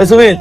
এই সুমিত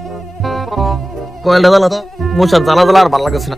কয়েলটা জ্বালা তো। মশার জ্বালা জ্বালা আর ভালো লাগছে না।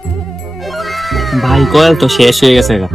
ভাই কয়েল তো শেষ হয়ে গেছে গা।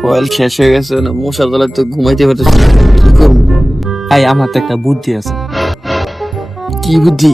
কয়েল শেষ হয়ে গেছে না মশার জ্বালা তো ঘুমাইতে পারতেছি না। কি করব? ভাই আমার তো একটা বুদ্ধি আছে। কি বুদ্ধি?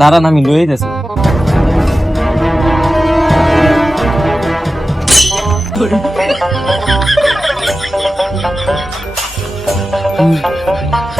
দাঁড়ান আমি লয়ে যাচ্ছি।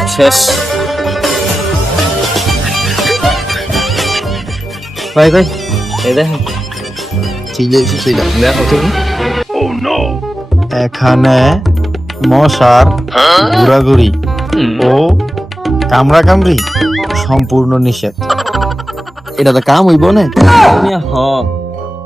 শেষ। ভাই ভাই এই দেখেন চিলে এসে সেইটা দেখো তুমি। এখানে মশার ঘোরাঘুরি ও কামড়া কামড়ি সম্পূর্ণ নিষেধ। এটা তো কাম হইব না। হ।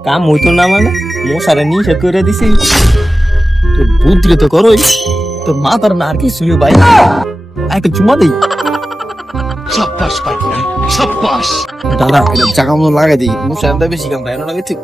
কাম হইতো না মানে? মশারে নিষেধ করে দিছি। তো বুদ্ধি তো করোই। তো মাথার না আর কিছু ভাই। একটা চুমা দেই। দাদা এটা জায়গা মতো লাগাই দিই। মশারটা বেশি কামড়ায় না লাগে ঠিক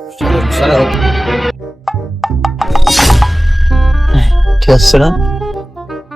ঠিক আছে না?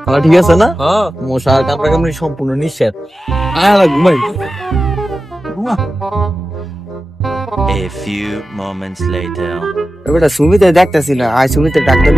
তাহলে ঠিক আছে না? হ্যাঁ। মশার কামড়া কামড়ি সম্পূর্ণ নিষেধ? আয় ঘুমাই। ঘুমা। A few moments later. এবারটা সুমিতে দেখতেছি না। আয় সুমিতে ডাক্তার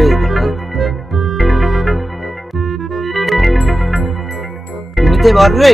সুমিতে বার রে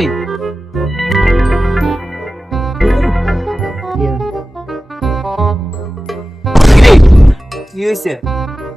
কি হয়েছে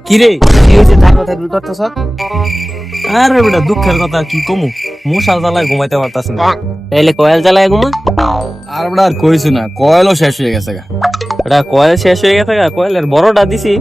কি কি হয়েছে তার কথা দুটো তো আরে বেটা দুঃখের কথা কি কমু? মশা জ্বালায় ঘুমাইতে পারতাছি না। তাইলে কয়েল জ্বালায় ঘুমা? আর আর কইছ না কয়েলও শেষ হয়ে গেছে গা। এটা কয়েল শেষ হয়ে গেছে গা কয়েলের বড়টা দিছি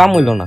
কাম হইল না।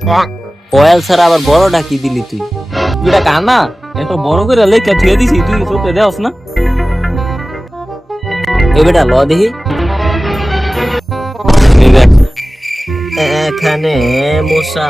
কয়েল ছাড়া আবার বড়টা কি দিলি তুই? তুই কানা? এত বড় করে লেখা থুয়ে দিছি তুই চোখে দেওস না। এ বেটা ল দেখি। এখানে মশা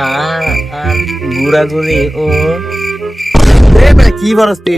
আর ঘুরাঘুরি ও কি বরস তুই?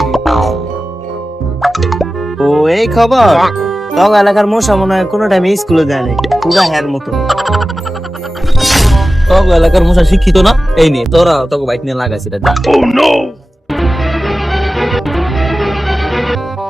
ও এই খবর? তখন এলাকার মশা মনে হয় কোনো টাইমে স্কুলে যায় নাই। পুরা হ্যার মতো। তক এলাকার মশা শিক্ষিত না? এই নিয়ে তোরা তোকে বাইক নিয়ে লাগাইছি এটা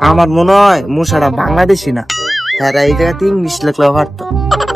আমার মনে হয় মুসারা বাংলাদেশি না। তারা এই জায়গাতে ইংলিশ লেখলে পারতো।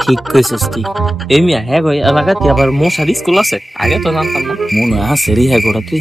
ঠিক কইছিস ঠিক এই মিয়া হ্যাঁ গো এলাকাতে আবার মশার স্কুল আছে? আগে তো জানতাম না। মনে আছে রে হ্যাঁ গোটা তুই